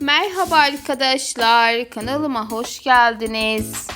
Merhaba arkadaşlar, kanalıma hoş geldiniz.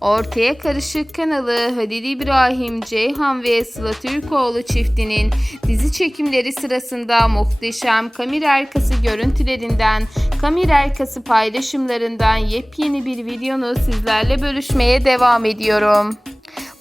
Ortaya Karışık kanalı Halil İbrahim, Ceyhan ve Sıla Türkoğlu çiftinin dizi çekimleri sırasında muhteşem kamera arkası görüntülerinden, kamera arkası paylaşımlarından yepyeni bir videonu sizlerle bölüşmeye devam ediyorum.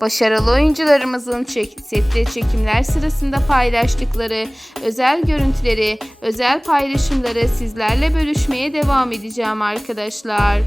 Başarılı oyuncularımızın çek sette çekimler sırasında paylaştıkları özel görüntüleri, özel paylaşımları sizlerle bölüşmeye devam edeceğim arkadaşlar.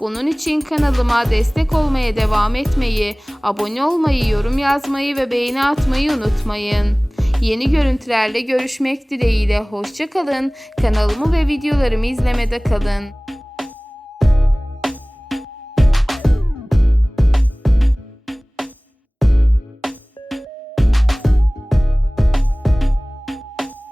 Bunun için kanalıma destek olmaya devam etmeyi, abone olmayı, yorum yazmayı ve beğeni atmayı unutmayın. Yeni görüntülerle görüşmek dileğiyle hoşçakalın. Kanalımı ve videolarımı izlemede kalın.